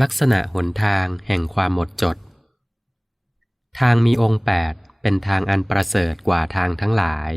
ลักษณะหนทางแห่งความหมดจด ทางมีองค์แปดเป็นทางอันประเสริฐกว่าทางทั้งหลาย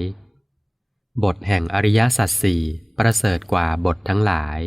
บทแห่งอริยสัจสี่ประเสริฐกว่าบททั้งหลาย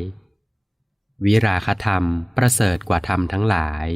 วิราคธรรมประเสริฐกว่าธรรมทั้งหลาย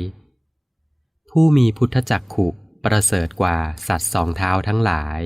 ผู้มีพุทธจักขุประเสริฐกว่าสัตว์สองเท้าทั้งหลาย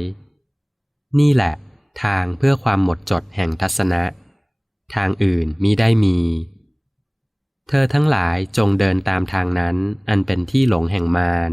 นี่แหละ ทางเพื่อความหมดจดแห่งทัศนะ ทางอื่นมิได้มี เธอทั้งหลายจงเดินตามทางนั้น อันเป็นที่หลงแห่งมาร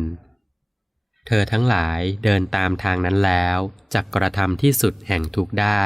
เธอทั้งหลายเดินตามทางนั้นแล้วจักกระทำที่สุดแห่งทุกได้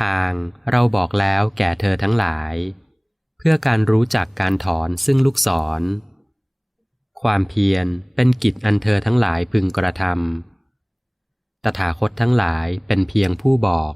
ทางเราบอกแล้วแก่เธอทั้งหลาย เพื่อการรู้จักการถอนซึ่งลูกศร ความเพียรเป็นกิจอันเธอทั้งหลายพึงกระทำตถาคตทั้งหลายเป็นเพียงผู้บอก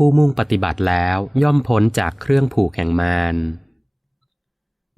ผู้มุ่งปฏิบัติแล้วย่อมพ้นจากเครื่องผูกแห่งมาร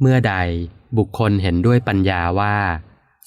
เมื่อใดบุคคลเห็นด้วยปัญญาว่า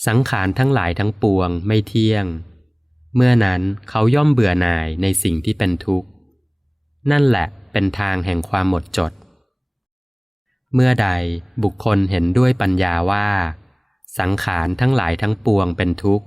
สังขารทั้งหลายทั้งปวงไม่เที่ยง เมื่อนั้นเขาย่อมเบื่อหน่ายในสิ่งที่เป็นทุกข์ นั่นแหละเป็นทางแห่งความหมดจด เมื่อใดบุคคลเห็นด้วยปัญญาว่า สังขารทั้งหลายทั้งปวงเป็นทุกข์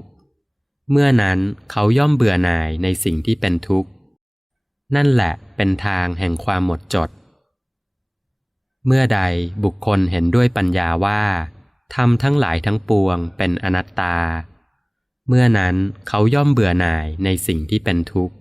เมื่อนั้นเขาย่อมเบื่อหน่ายในสิ่งที่เป็นทุกข์ นั่นแหละเป็นทางแห่งความหมดจด เมื่อใดบุคคลเห็นด้วยปัญญาว่าทำทั้งหลายทั้งปวงเป็นอนัตตา เมื่อนั้นเขาย่อมเบื่อหน่ายในสิ่งที่เป็นทุกข์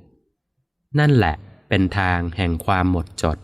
นั่นแหละเป็นทางแห่งความหมดจด